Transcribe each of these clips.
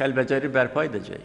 Kəlbəcəri bərpa edəcək.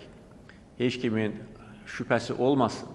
Heç kimin şübhəsi olmasın.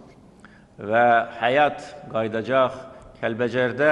Və həyat qaydacaq. Kəlbəcərdə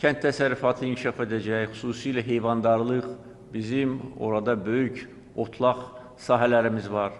kənd təsərrüfatı inkişaf edəcək, xüsusilə heyvandarlıq, bizim orada böyük otlaq sahələrimiz var.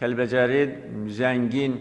Kəlbəcərin zəngin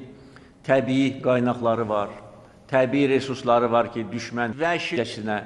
təbii qaynaqları var. Təbii resursları var ki, düşmən vəhşicəsinə e,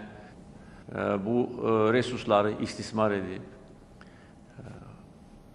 bu e, resursları istismar edib.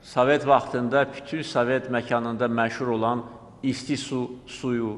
Sovet vaxtında bütün Sovet məkanında məşhur olan isti su suyu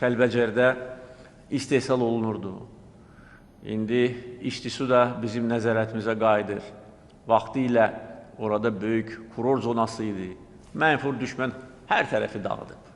Kəlbəcərdə istehsal olunurdu. İndi isti su da bizim nəzarətimizə qayıdır. Vaxtı ilə orada böyük kuror zonası idi. Mənfur düşmən hər tərəfi dağıdıb.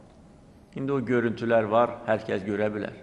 İndi o görüntülər var, hər kəs görə bilər.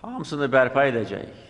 Hamısını bərpa edəcəyik.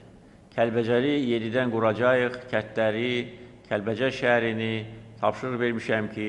Kəlbəcəri yenidən quracağıq, kətləri, Kəlbəcər şəhərini tapşırıq vermişəm ki,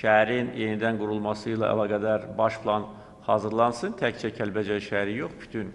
şəhərin yenidən qurulması ilə əlaqədar baş plan hazırlansın. Təkcə Kəlbəcər şəhəri yox, bütün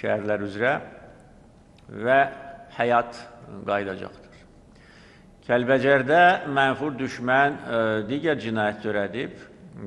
şəhərlər üzrə və həyat qaydacaqdır. Kəlbəcərdə mənfur düşmən ə, digər cinayət törədib,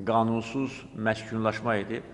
qanunsuz məskunlaşma edib,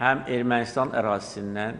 həm Ermənistan ərazisindən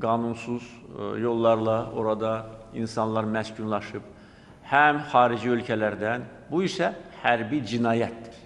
qanunsuz ə, yollarla orada insanlar məskunlaşıb, həm xarici ölkələrdən, bu isə hərbi cinayətdir.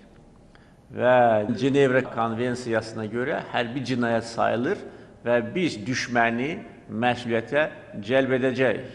Və Cenevra konvensiyasına görə hərbi cinayət sayılır və biz düşməni məsuliyyətə cəlb edəcəyik,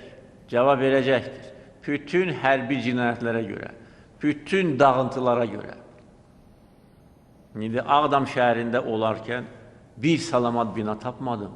cavab verəcəkdir. Bütün hərbi cinayətlərə görə, bütün dağıntılara görə. İndi Ağdam şəhərində olarkən bir salamat bina tapmadım.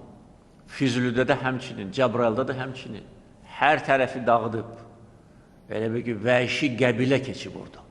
Füzulidə də həmçinin, Cəbrayılda da həmçinin. Hər tərəfi dağıdıb. Elə bir ki, vəhşi qəbilə keçib orada.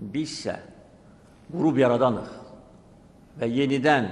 Bizsə qrub yaradanıq və yenidən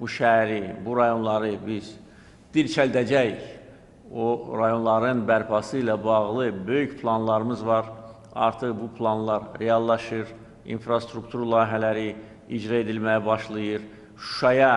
bu şəhəri, bu rayonları biz dirçəldəcəyik. O rayonların bərpası ilə bağlı böyük planlarımız var. Artıq bu planlar reallaşır, infrastruktur layihələri icra edilməyə başlayır. Şuşaya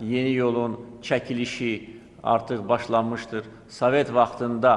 yeni yolun çəkilişi artıq başlanmışdır. Sovet vaxtında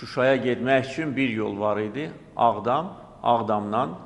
Şuşaya getmək üçün bir yol var idi. Ağdam, Ağdamdan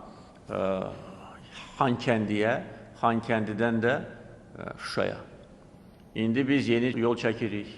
e, Xankəndiyə, Xankəndidən də e, Şuşaya. İndi biz yeni yol çəkirik.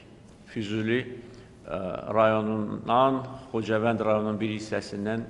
Füzuli e, rayonundan Xocavənd rayonunun bir hissəsindən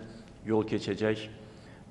yol keçəcək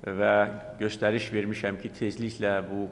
və göstəriş vermişəm ki, tezliklə bu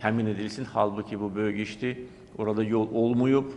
təmin edilsin. Halbuki bu böyük işdir. Orada yol olmayıb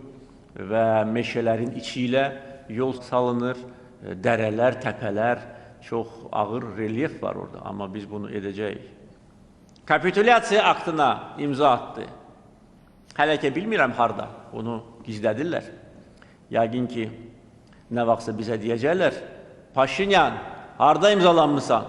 və meşələrin içi ilə yol salınır. E, Dərələr, təpələr, çox ağır relyef var orada, amma biz bunu edəcəyik. Kapitulyasiya aktına imza attı. Hələ ki bilmirəm harda. Bunu gizlədirlər. Yəqin ki nə vaxtsa bizə deyəcəklər: "Paşinyan, harda imzalanmısan?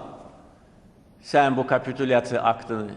Sən bu kapitulyasiya aktını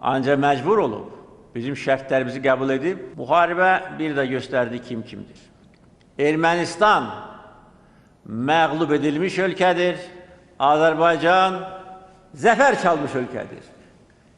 ancaq məcbur olub bizim şərtlərimizi qəbul edib müharibə bir də göstərdi kim kimdir. Ermənistan məğlub edilmiş ölkədir. Azərbaycan zəfər çalmış ölkədir.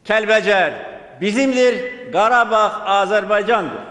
Kəlbəcər bizimdir, Qarabağ Azərbaycandır.